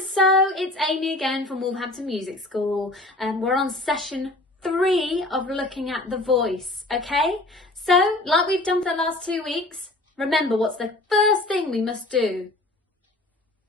so it's Amy again from Wolverhampton Music School, and we're on session three of looking at the voice, okay? So, like we've done for the last two weeks, remember what's the first thing we must do?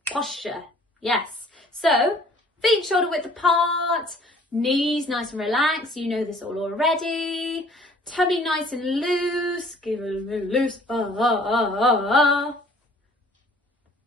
Posture, yes. So, feet shoulder width apart, knees nice and relaxed, you know this all already. Tummy nice and loose, give it a little loose, ah, ah, ah, ah.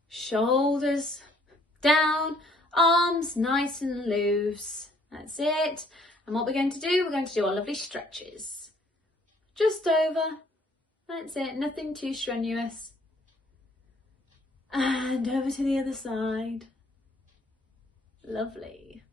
Shoulders down, arms nice and loose. That's it. And what we're going to do, we're going to do our lovely stretches. Just over. That's it, nothing too strenuous. And over to the other side. Lovely.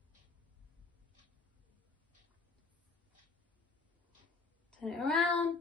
Turn it around.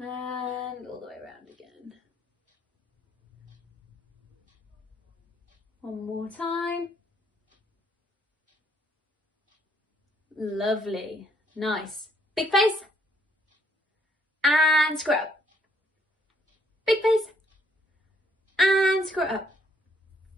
And all the way around again. One more time. Lovely. Nice. Big face. And square up. Big face. And square up.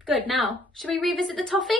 Good. Now, should we revisit the toffee?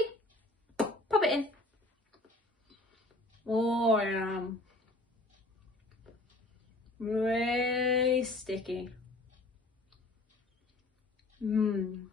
Pop it in. Oh, yeah. Very sticky. Mmm.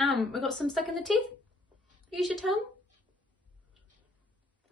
Um, we got some stuck in the teeth. Use your tongue.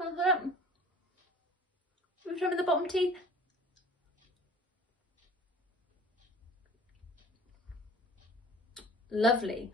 Hold it up. Move in the bottom teeth. Lovely.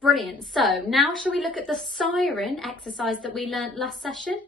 Brilliant. So now shall we look at the siren exercise that we learnt last session?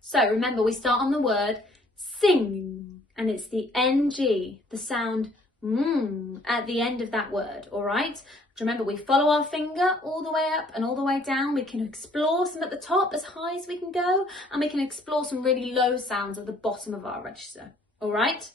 So remember we start on the word sing and it's the NG, the sound mmm at the end of that word, all right? Remember, we follow our finger all the way up and all the way down. We can explore some at the top as high as we can go, and we can explore some really low sounds at the bottom of our register. All right?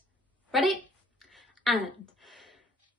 Ready? And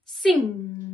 sing.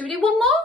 Should we do one more?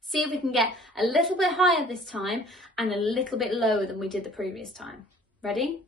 See if we can get a little bit higher this time and a little bit lower than we did the previous time. Ready?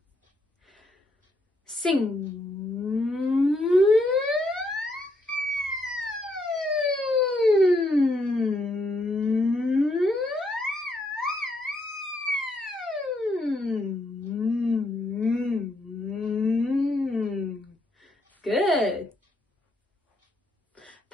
Sing.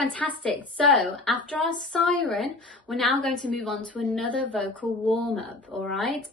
Fantastic. So after our siren, we're now going to move on to another vocal warm up. All right.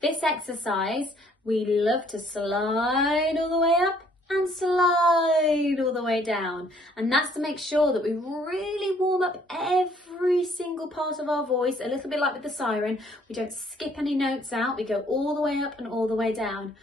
This exercise, we love to slide all the way up and slide all the way down. And that's to make sure that we really warm up every single part of our voice, a little bit like with the siren. We don't skip any notes out. We go all the way up and all the way down.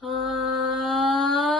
Ah,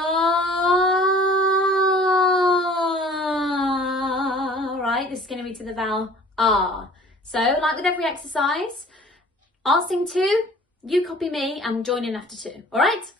this is going to be to the vowel R. So, like with every exercise, I'll sing two, you copy me and join in after two, all right?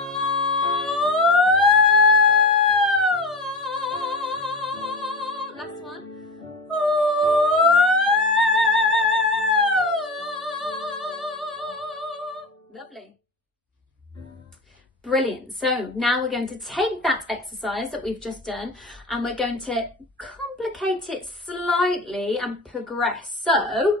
Brilliant. So now we're going to take that exercise that we've just done and we're going to complicate it slightly and progress. So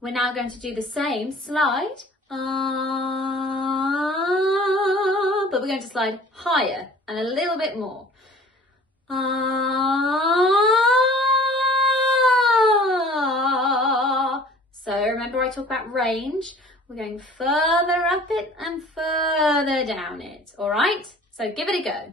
we're now going to do the same slide, uh, but we're going to slide higher and a little bit more. Uh, so remember I talk about range. We're going further up it and further down it. All right? So give it a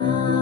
go.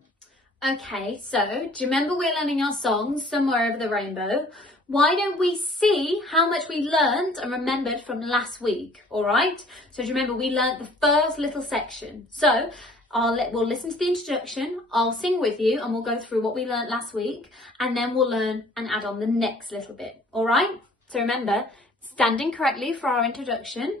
Okay, so do you remember we're learning our songs somewhere over the rainbow? Why don't we see how much we learned and remembered from last week, all right? So do you remember we learned the first little section. So I'll let, we'll listen to the introduction, I'll sing with you and we'll go through what we learned last week and then we'll learn and add on the next little bit, all right? So remember, standing correctly for our introduction,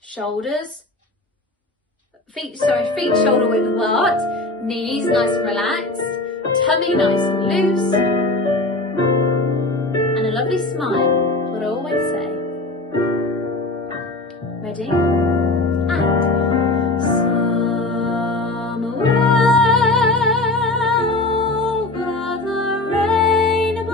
shoulders, feet, sorry, feet shoulder width apart, Knees nice and relaxed, tummy nice and loose, and a lovely smile, what I always say. Ready? and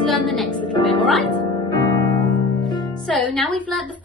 learn the next little bit, all right? So now we've learnt the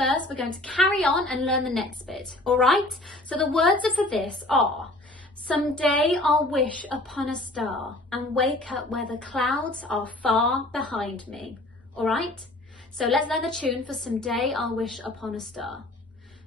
words are going to carry on and learn the next bit, all right? So the words for this are, Someday I'll wish upon a star and wake up where the clouds are far behind me, all right? So let's learn the tune for Someday I'll wish upon a star.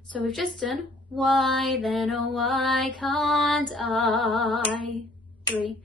So we've just done, why then, oh why can't I? Three,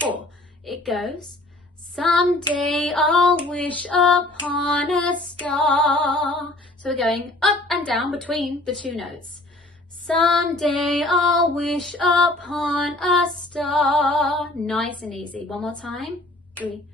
four. It goes, Someday I'll wish upon a star. So we're going up and down between the two notes. Someday I'll wish upon a star. Nice and easy. One more time. Three,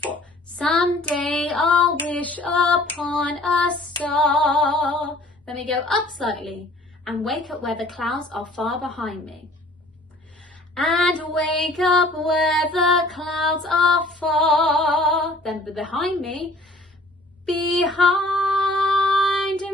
four. Someday I'll wish upon a star. Then we go up slightly and wake up where the clouds are far behind me. And wake up where the clouds are far. Then behind me. Behind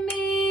me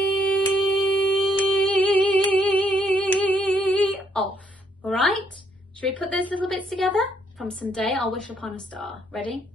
off. All right? Should we put those little bits together? from Someday I'll Wish Upon a Star. Ready?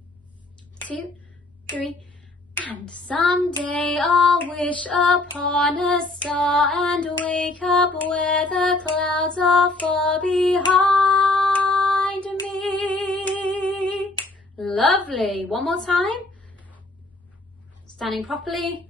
Two, three, and someday I'll wish upon a star and wake up where the clouds are far behind Lovely. One more time. Standing properly.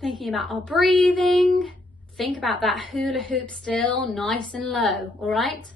Thinking about our breathing. Think about that hula hoop still nice and low, all right?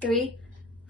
Three,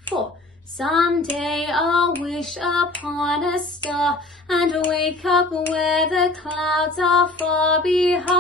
four. Someday I'll wish upon a star and wake up where the clouds are far behind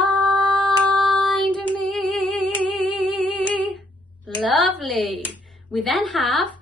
me. Lovely. We then have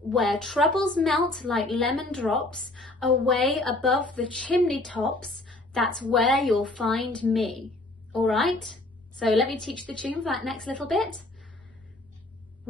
where troubles melt like lemon drops away above the chimney tops. That's where you'll find me. All right. So let me teach the tune for that next little bit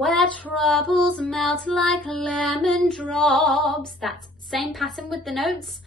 where troubles melt like lemon drops. That same pattern with the notes.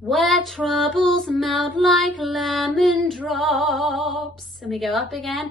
Where troubles melt like lemon drops. And we go up again.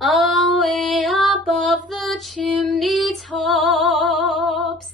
Away above the chimney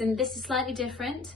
And this is slightly different.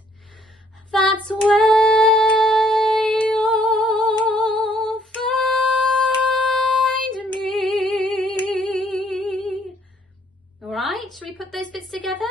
That's where you'll find me. All right, shall we put those bits together?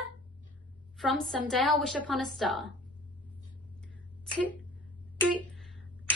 From Someday I'll Wish Upon a Star. Two, three,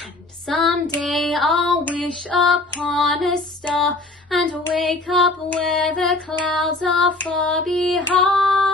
and someday I'll wish upon a star and wake up where the clouds are far behind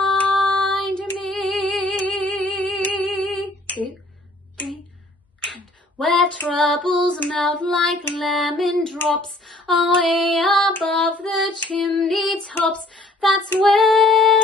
troubles melt like lemon drops away above the chimney tops. That's where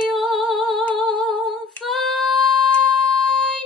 you'll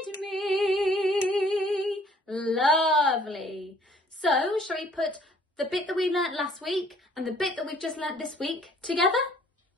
find me. Lovely. So, shall we put the bit that we learnt last week and the bit that we've just learnt this week together?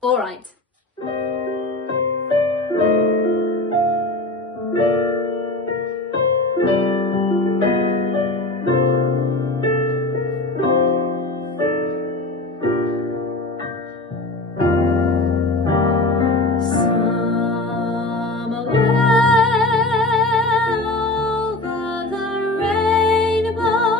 All right.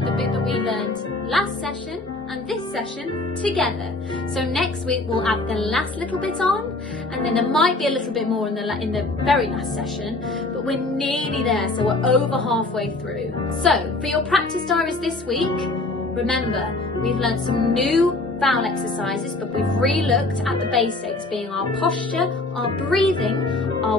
The bit that we learned last session and this session together. So next week we'll add the last little bit on, and then there might be a little bit more in the in the very last session, but we're nearly there. So we're over halfway through. So for your practice diaries this week, remember we've learned some new vowel exercises, but we've re-looked at the basics, being our posture, our breathing, are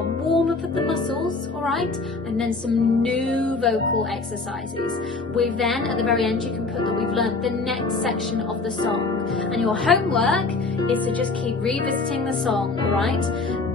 warm up of the muscles, all right? And then some new vocal exercises. We've then, at the very end, you can put that we've learnt the next section of the song. And your homework is to just keep revisiting the song, all right?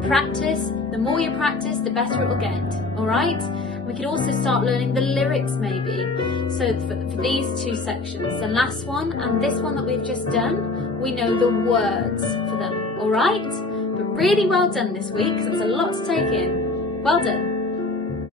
Practice, the more you practice, the better it will get, all right? We could also start learning the lyrics maybe. So for, for these two sections, the last one and this one that we've just done, we know the words for them, all right? But really well done this week, because it's a lot to take in. Well done.